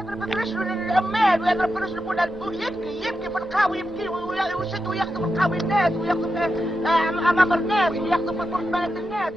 يضرب برجله للعمال ويضرب برجله كل يبكي يبكي في القهوة يبكي وي- ويشدوا وياخذوا في القهوة الناس وياخذوا في- آه، أمام الناس وياخذوا في بلد الناس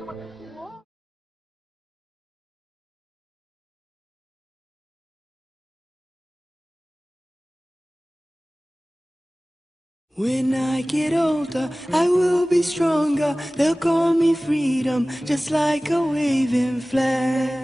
When I get older, I will be stronger. They'll call me freedom, just like a waving flag.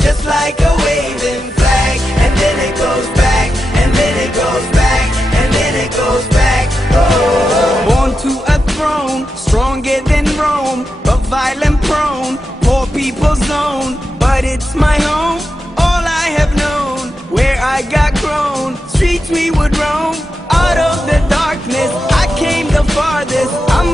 Just like a waving flag. And then it goes back, and then it goes back, and then it goes back. Oh. Born to a throne, stronger than Rome, but violent prone, poor people's zone.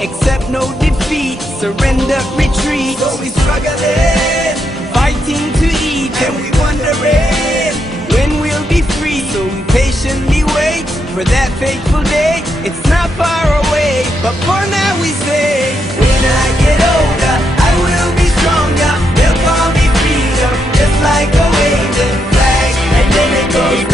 Except no defeat. Surrender, retreat. So we struggling, fighting to eat, and we wondering when we'll be free. So we patiently wait for that fateful day. It's not far away, but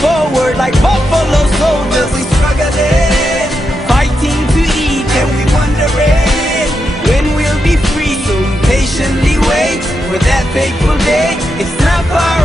forward like buffalo soldiers. We struggling, fighting to eat, and we wondering when we'll be free. So patiently wait for that fateful day. It's not far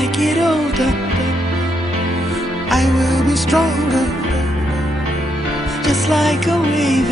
I get older, I will be stronger, just like a wave